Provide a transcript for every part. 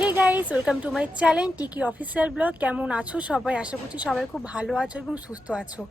Hey guys welcome to my channel Tiki official blog কেমন আছো সবাই? আশা করছি সবাই খুব ভালো আছো এবং সুস্থ আছো।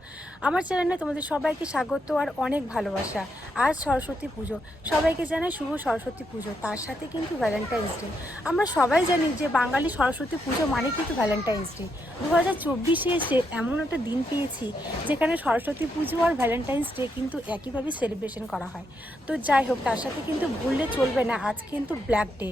আমার চ্যানেলে তোমাদের সবাইকে স্বাগত আর অনেক ভালোবাসা। আজ সরস্বতী পুজো। সবাইকে জানাই শুভ সরস্বতী পুজো। তার সাথে কিন্তু ভ্যালেন্টাইন্স ডে আমরা সবাই জানি যে বাঙালি সরস্বতী পুজো মানে কিন্তু ভ্যালেন্টাইন্স ডে দু হাজার চব্বিশে এসে এমন একটা দিন পেয়েছি, যেখানে সরস্বতী পুজো আর ভ্যালেন্টাইন্স ডে কিন্তু একইভাবে সেলিব্রেশন করা হয়। তো যাই হোক, তার সাথে কিন্তু ভুললে চলবে না। আজ কিন্তু ব্ল্যাক ডে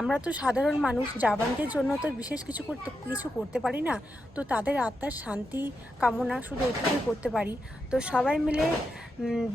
আমরা তো সাধারণ মানুষ জাবানদের জন্য তো বিশেষ কিছু করতে কিছু করতে পারি না। তো তাদের আত্মার শান্তি, কামনা শুধু এটুকুই করতে পারি। তো সবাই মিলে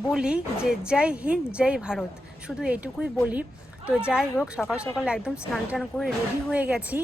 বলি যে জয় হিন্দ, জয় ভারত। শুধু এইটুকুই বলি। তো যাই হোক, সকাল সকাল একদম স্নান টান করে রেডি হয়ে গেছি।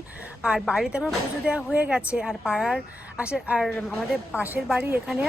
আর বাড়িতে আমার পুজো দেওয়া হয়ে গেছে। আর পাড়ার আসে, আর আমাদের পাশের বাড়ি এখানে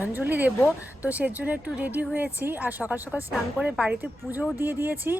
অঞ্জলি দেব। তো সের জন্য একটু রেডি হয়েছি। আর সকাল সকাল স্নান করে বাড়িতে পুজোও দিয়ে দিয়েছি।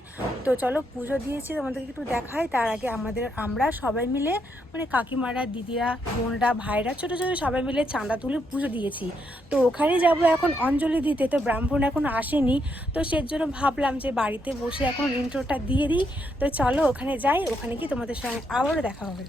তো চলো পুজো দিয়েছি, তোমাদেরকে একটু দেখাই। তার আগে আমাদের, আমরা সবাই মিলে মানে কাকিমারা, দিদিরা, বোনরা, ভাইরা, ছোটো ছোটো সবাই মিলে চাঁদা তুলে পুজো দিয়েছি। তো ওখানে যাব এখন অঞ্জলি দিতে, তো ব্রাহ্মণ এখন আসেনি। তো সের জন্য ভাবলাম যে বাড়িতে বসে এখন ইন্ট্রোটা দিয়ে দিই। তো চলো ওখানে যাই, ওখানে কি তোমাদের সঙ্গে আবারও দেখা হবে।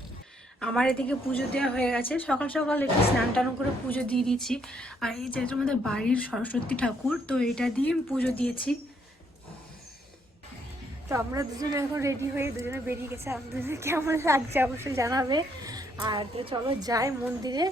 আমার এদিকে পুজো দেওয়া হয়ে গেছে। সকাল সকাল একটু স্নান টান করে পুজো দিয়ে দিয়েছি। আর এই যে আমাদের বাড়ির সরস্বতী ঠাকুর, তো এটা দিয়ে পুজো দিয়েছি। তো আমরা দুজনে এখন রেডি হয়ে দুজনে বেরিয়ে গেছে। আমি দুজনে কেমন লাগছে অবশ্যই জানাবে। আর তো চলো যাই মন্দিরে।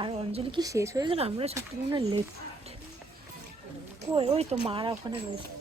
আর অঞ্জলি কি শেষ হয়ে গেল? আমরা সবটা মনে হয় লেট কই? ওই তো মারা ওখানে রয়েছে।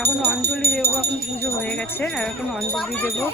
এখন অঞ্জলি দেবো এখন পুজো হয়ে গেছে আর এখন অঞ্জলি দেবো।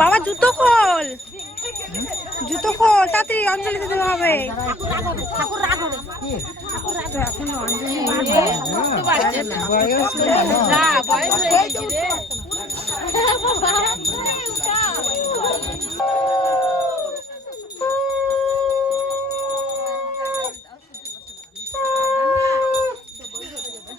বাবা জুতো খোল! জুতো খোল তাড়াতাড়ি অঞ্জলি দিতে হবে। এখন অঞ্জলি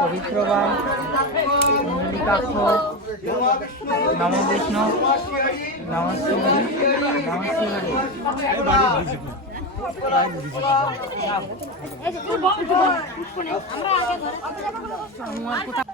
পবিত্রবান কুণ্ডলিকাক্ষ নম বিষ্ণু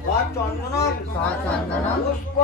মহাপুষ্পে মহাপুষ্প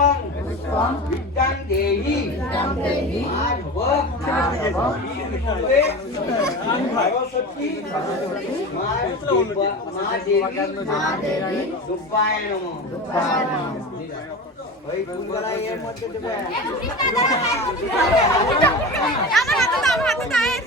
বিজ্ঞান দেহি মাধব মাঘ মাসে শুক্লপক্ষে চন্দন পুষ্প শ্রী বিষ্ণুবে নারায়ণী নমস্তে চন্দন চন্দন পুষ্পং বিদ্যাং দেহি মাধব শ্রী সরস্বতী মা দেবী দুব্বায় নম ওই ফুলগুলা এর মধ্যে দেবে পায়ের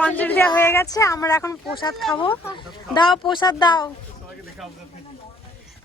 অঞ্জলি দেওয়া হয়ে গেছে আমরা এখন প্রসাদ খাব দাও প্রসাদ দাও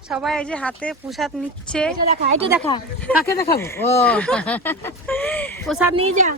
সবাই এই যে হাতে প্রসাদ নিচ্ছে দেখা এটা দেখা কাকে দেখাবো ও প্রসাদ নিয়ে যা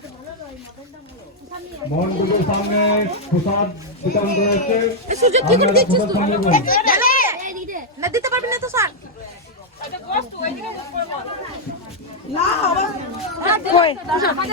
মন্দিরের সামনে প্রসাদ বিতরণ করেছে সুযোগ কি করে দিচ্ছিস তুই না দিতে পারবি না তো স্যার?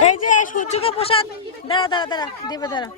এই যে সূর্যকে প্রসাদ। দাঁড়া দাঁড়া দাঁড়া দেবে দাঁড়া।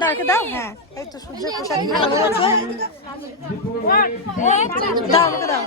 দাঁড়া একে দাও। হ্যাঁ এই তো সূর্যের প্রসাদ দাও দাও।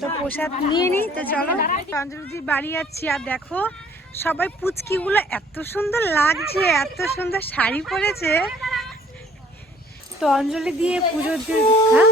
তো প্রসাদ নিয়ে নি তো চলো। অঞ্জলি বাড়ি যাচ্ছি আর দেখো সবাই পুচকিগুলো এত সুন্দর লাগছে এত সুন্দর শাড়ি পরেছে। তো অঞ্জলি দিয়ে পুজো দিয়ে হ্যাঁ?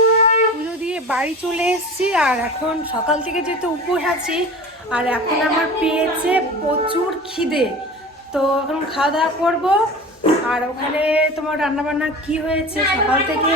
বাড়ি চলে এসেছি আর এখন সকাল থেকে যেহেতু উপোস আছি, আর এখন আমার পেয়েছে প্রচুর খিদে। তো এখন খাওয়া দাওয়া করব, আর ওখানে তোমার রান্নাবান্না কি হয়েছে সকাল থেকে?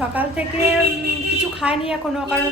সকাল থেকে কিছু খাইনি এখনও, কারণ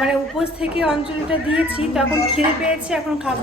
মানে উপোস থেকে অঞ্জলিটা দিয়েছি, তো এখন খিদে পেয়েছি, এখন খাব।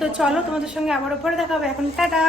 তো চলো তোমাদের সঙ্গে আমার পরে দেখা হবে। এখন টাটা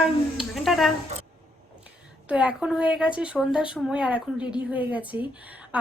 টাটা। তো এখন হয়ে গেছে সন্ধ্যার সময় আর এখন রেডি হয়ে গেছি।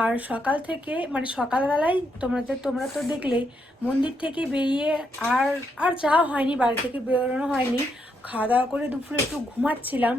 আর সকাল থেকে মানে সকালবেলায় তোমাদের, তোমরা তো দেখলেই মন্দির থেকে বেরিয়ে আর আর যাওয়া হয়নি, বাড়ি থেকে বেরোনো হয়নি। খাওয়া দাওয়া করে দুপুরে একটু ঘুমাচ্ছিলাম।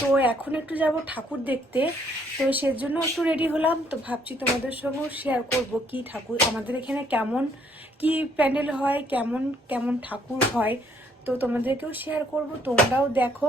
তো এখন একটু যাব ঠাকুর দেখতে। তো সেজন্য একটু রেডি হলাম। তো ভাবছি তোমাদের সঙ্গেও শেয়ার করব কি ঠাকুর, আমাদের এখানে কেমন, কি প্যান্ডেল হয়, কেমন কেমন ঠাকুর হয়। তো তোমাদেরকেও শেয়ার করব, তোমরাও দেখো।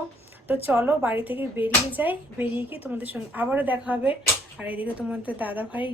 তো চলো বাড়ি থেকে বেরিয়ে যাই। বেরিয়ে গিয়ে তোমাদের সঙ্গে আবারও দেখা হবে। আর এদিকে তোমাদের দাদা ভাই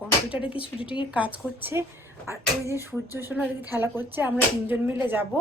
কম্পিউটারে কি ছুটি টুটি কাজ করছে। আর ওই যে সূর্য সোনা ওদিকে খেলা করছে, আমরা তিনজন মিলে যাব।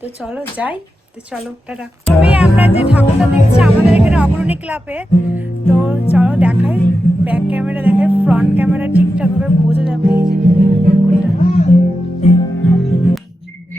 তো চলো যাই। তো চলো, টাটা। তবে আমরা যে ঠাকুরটা দেখছি আমাদের এখানে অগ্রণী ক্লাবে তো চলো দেখাই। ব্যাক ক্যামেরা দেখাই ফ্রন্ট ক্যামেরা ঠিকঠাকভাবে বোঝা যাবে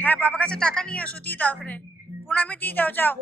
হ্যাঁ বাবার কাছে টাকা নিয়ে আসো, দিয়ে দাও ওখানে। প্রণামে দিয়ে দাও, যাও।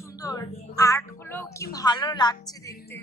সুন্দর। আর্টগুলো কি ভালো লাগছে দেখতে?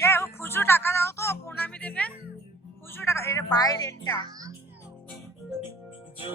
এ খুচরো টাকা দাও তো, প্রণামী দেবে। খুচরো টাকা এটা বাইরেরটা।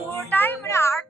ওটাই মানে আর্টের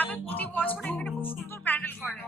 ক্লাবে প্রতি বছর এখানে খুব সুন্দর প্যান্ডেল করে।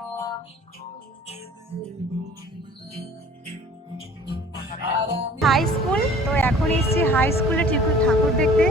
হাই স্কুল, তো এখন এসেছি হাই স্কুলে ঠিক ঠাকুর দেখতে।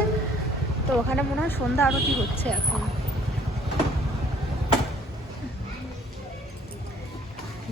তো ওখানে মনে হয় সন্ধ্যা আরতি হচ্ছে এখন।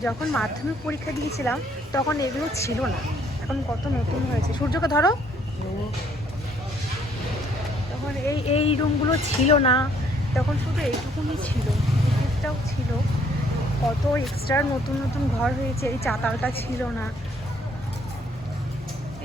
যখন মাধ্যমিক পরীক্ষা দিয়েছিলাম, তখন এগুলো ছিল না। এখন কত নতুন হয়েছে। সূর্যকে ধরো। তখন এই এই রুমগুলো ছিল না। তখন শুধু এইটুকুনি ছিল এটাও ছিল। কত এক্সট্রা নতুন নতুন ঘর হয়েছে, এই চাতালটা ছিল না।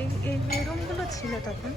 এই এই রুমগুলো ছিল তখন।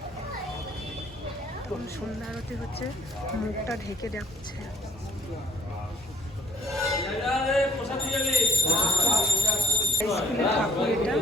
তখন সন্ধ্যা আরতি হচ্ছে, মুখটা ঢেকে স্কুলের ঠাকুর এটা।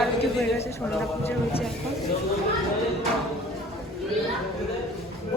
আরতি হয়ে গেছে, সন্ধ্যা পুজো হয়েছে এখন।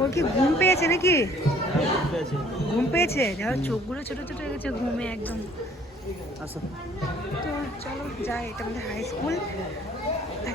ওর কি ঘুম পেয়েছে নাকি? ঘুম পেয়েছে। দেখো চোখগুলো ছোট ছোট হয়ে গেছে ঘুমে একদম। তো চলো যাই এটা আমাদের হাই স্কুল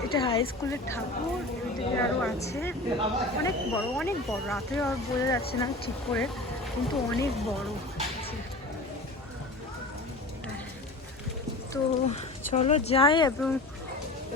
এটা হাই স্কুলের ঠাকুর আরও আছে। অনেক বড় অনেক বড়। রাতে আর বোঝা যাচ্ছে না ঠিক করে কিন্তু অনেক বড় তো চলো যাই এবং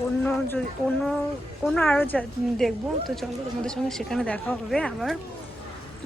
অন্য যদি অন্য অন্য আরও দেখব, তো চলো তোমাদের সঙ্গে সেখানে দেখা হবে আবার।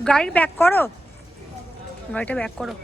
গাড়ির ব্যাক করো। গাড়িটা ব্যাক করো।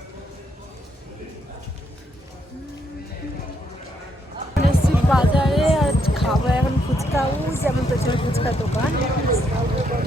বাজারে আর খাব এখন ফুচকা। উ, যেমন পেছনে ফুচকার দোকান।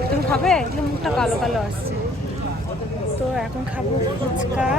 তুমি খাবে? এগুলো মুখটা কালো কালো আসছে। তো এখন খাব ফুচকা।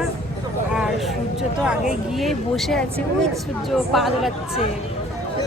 আর সূর্য তো আগে গিয়ে বসে আছে। ওই সূর্য পা দোলাচ্ছে। তো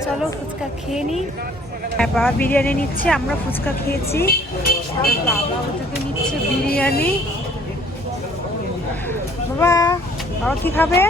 চলো ফুচকা খেয়ে নিই। হ্যাঁ বাবা বিরিয়ানি নিচ্ছে, আমরা ফুচকা খেয়েছি। বাবা নিচ্ছে বিরিয়ানি। বাবা বাবা কি খাবে?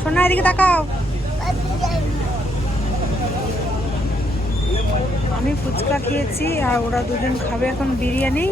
সোনা, এদিকে তাকাও। আমি ফুচকা খেয়েছি, আর ওরা দুজন খাবে এখন বিরিয়ানি।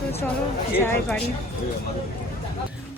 তো চলো, যাই বাড়ি।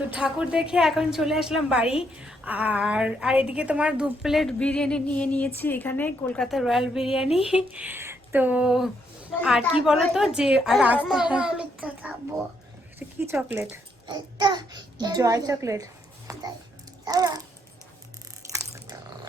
তো ঠাকুর দেখে এখন চলে আসলাম বাড়ি। আর আর এদিকে তোমার দু প্লেট বিরিয়ানি নিয়ে নিয়েছি এখানে কলকাতা রয়্যাল বিরিয়ানি। তো আর কি বলো তো যে আর আসতে কি চকলেট? জয় চকলেট।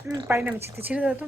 হুম, পারি না আমি ছিতে ছিল দাও তো।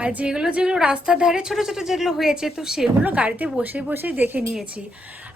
আর যেগুলো যেগুলো রাস্তার ধারে ছোট ছোট যেগুলো হয়েছে তো সেগুলো গাড়িতে বসে বসে দেখে নিয়েছি।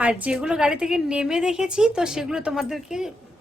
আর যেগুলো গাড়ি থেকে নেমে দেখেছি তো সেগুলো তোমাদেরকে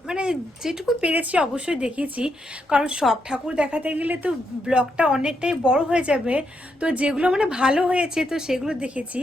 মানে যেটুকু পেরেছি অবশ্যই দেখেছি কারণ সব ঠাকুর দেখাতে গেলে তো ব্লগটা অনেকটাই বড় হয়ে যাবে। তো যেগুলো মানে ভালো হয়েছে তো সেগুলো দেখেছি।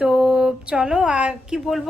তো চলো আর কি বলব?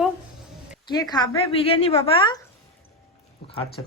কে খাবে বিরিয়ানি বাবা? খাচ্ছে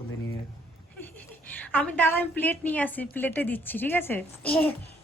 আমি দাঁড়া আমি প্লেট নিয়ে আসি প্লেটে দিচ্ছি ঠিক আছে?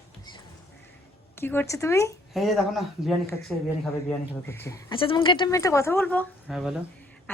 কি করছ তুমি? এই যে দেখো না বিরিয়ানি খাচ্ছে বিরিয়ানি খাবে বিরিয়ানি খাবে করছে। আচ্ছা তোমাকে একটা আমি একটা কথা বলব? হ্যাঁ বলো।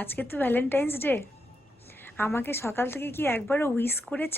আজকে তো ভ্যালেন্টাইন্স ডে আমাকে সকাল থেকে কি একবারও উইশ করেছ?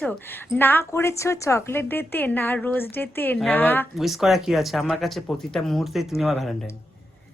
না করেছ চকলেট ডেতে না রোজ ডেতে না উইশ করা কি আছে? আমার কাছে প্রতিটা মুহূর্তেই তুমি আমার ভ্যালেন্টাইন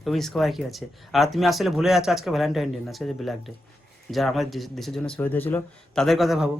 তো উইশ করা কি আছে? আর তুমি আসলে ভুলে যাচ্ছ আজকে ভ্যালেন্টাইন ডে না আজকে যে ব্ল্যাক ডে যারা আমার দেশের জন্য শহীদ হয়েছিল তাদের কথা ভাবো।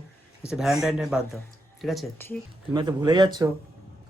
ভ্যালেন্টাইন ডে বাদ দাও। ঠিক আছে? ঠিক। তুমি তো ভুলে যাচ্ছ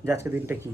যে আজকে দিনটা কি।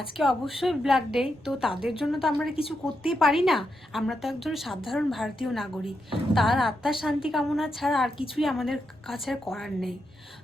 আজকে অবশ্যই ব্ল্যাক ডে, তো তাদের জন্য তো আমরা কিছু করতেই পারি না। আমরা তো একজন সাধারণ ভারতীয় নাগরিক। তার আত্মার শান্তি কামনা ছাড়া আর কিছুই আমাদের কাছে আর করার নেই।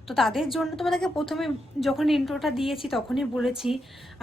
তো তাদের জন্য তোমাদেরকে প্রথমে যখন ইন্ট্রোটা দিয়েছি, তখনই বলেছি,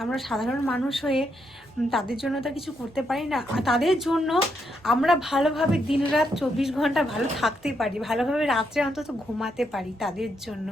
আমরা সাধারণ মানুষ হয়ে তাদের জন্য তো কিছু করতে পারি না। আর তাদের জন্য আমরা ভালোভাবে দিনরাত চব্বিশ ঘণ্টা ভালো থাকতে পারি, ভালোভাবে রাত্রে অন্তত ঘুমাতে পারি তাদের জন্য।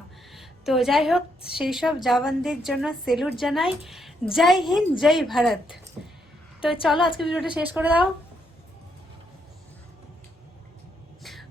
তো যাই হোক, সেই সব জওয়ানদের জন্য সেলুট জানাই। জয় হিন্দ, জয় ভারত। তো চলো আজকে ভিডিওটা শেষ করে দাও।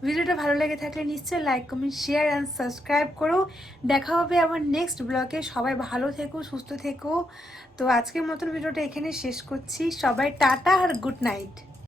ভিডিওটা ভালো লেগে থাকলে নিশ্চয়ই like comment share and subscribe করো। দেখা হবে আবার নেক্সট ব্লগে সবাই ভালো থেকো, সুস্থ থেকো। তো আজকের মতন ভিডিওটা এখানে শেষ করছি। সবাই টাটা আর গুড নাইট